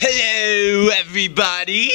Hello, everybody.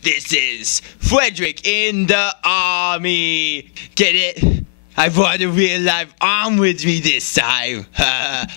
This is Fredrick in the army. Get it? I brought a real live arm with me this time.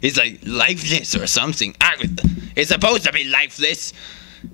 it's like lifeless or something. It's supposed to be lifeless,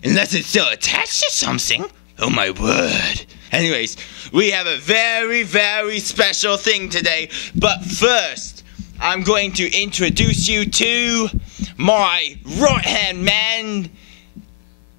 unless it's still attached to something. Oh my word. Anyways, we have a very, very special thing today. But first, I'm going to introduce you to my right hand man.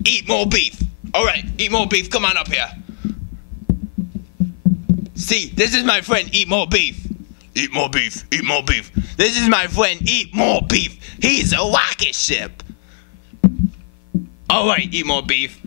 Eat more beef. Alright, eat more beef. Come on up here. See, this is my friend. Eat more beef. Eat more beef. Eat more beef. This is my friend. Eat more beef. He's a rocket ship. Alright, eat more beef.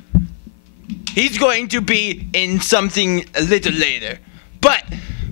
He's going to be in something a little later. But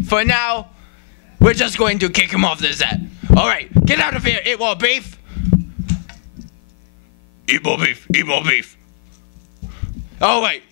for now, we're just going to kick him off the set. Alright, get out of here, eat more beef. Eat more beef, eat more beef. Alright.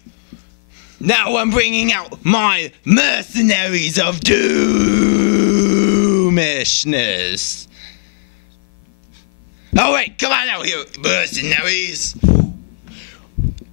Now I'm bringing out my mercenaries of doomishness. Alright, come on out here, mercenaries.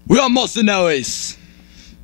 We are mercenaries.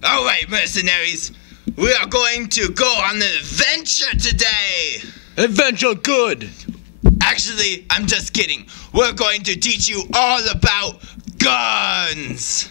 Alright, mercenaries. We are going to go on an adventure today. Adventure good. Actually, I'm just kidding. We're going to teach you all about guns.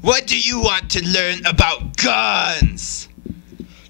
What do you want to learn about guns?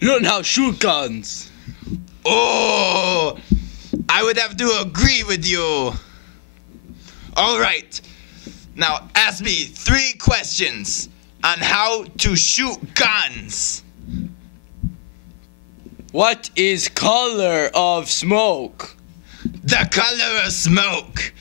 Learn how to shoot guns. Oh, I would have to agree with you. All right. Now ask me three questions on how to shoot guns. What is color of smoke? The color of smoke.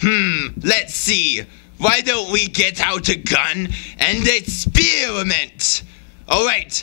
Hmm, let's see. Why don't we get out a gun and experiment? All right,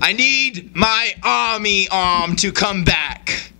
I need my army arm to come back.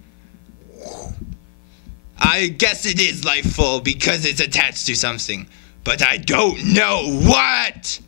I guess it is lifeful because it's attached to something, but I don't know what.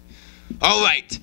All right,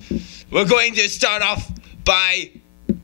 we're going to start off by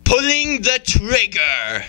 pulling the trigger.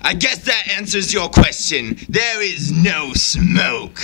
I guess that answers your question. There is no smoke.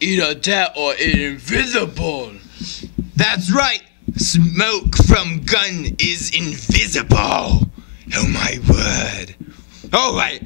Either that or invisible. That's right. Smoke from gun is invisible. Oh my word. All right.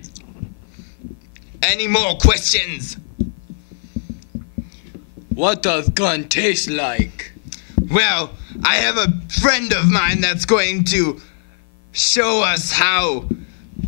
Any more questions? What does gun taste like? Well, I have a friend of mine that's going to show us how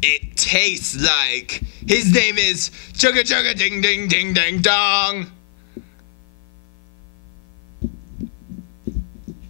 it tastes like. His name is Chugga Chugga Ding Ding Ding Ding Dong.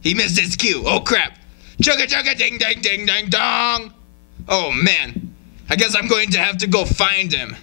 He missed his cue. Oh crap. Chugga Chugga Ding Ding Ding Ding Dong. Oh man. I guess I'm going to have to go find him.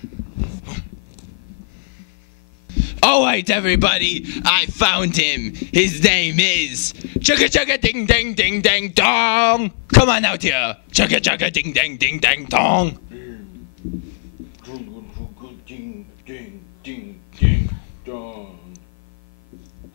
All right, everybody, I found him. His name is Chugga Chugga Ding Ding Ding Ding Dong. Come on out here. Chugga Chugga Ding Ding Ding Ding Dong.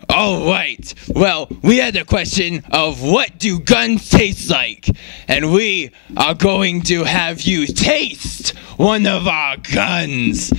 All right. Well, we had a question of what do guns taste like? And we are going to have you taste one of our guns.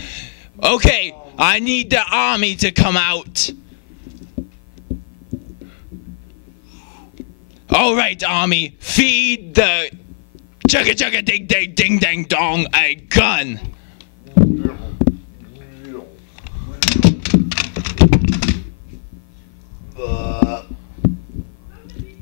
Okay, I need the army to come out. All right, army, feed the chugga chugga ding ding ding ding dong a gun.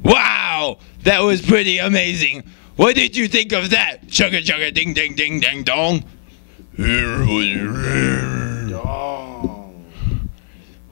Wow, that was pretty amazing. What did you think of that? Chugga chugga ding ding ding ding dong.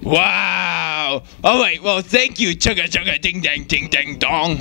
Wow. All right. Well, thank you. Chugga chugga ding dang ding dang dong.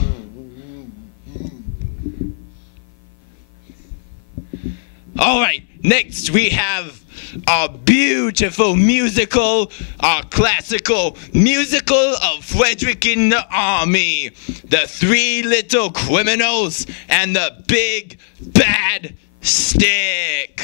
All right. Next, we have a beautiful musical, a classical musical of Fredrick in the Army, the three little criminals, and the big bad stick.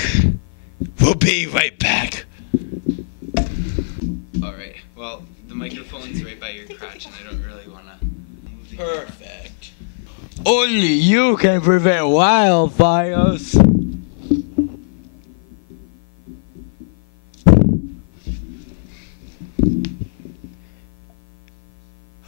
We'll be right back. The microphone's right by your crotch, and I don't really want to move Perfect. Only you can prevent wildfires.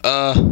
Uh,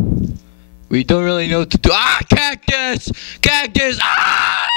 we don't really know what to do. Ah, cactus! Cactus! Ah!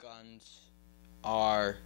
Guns are.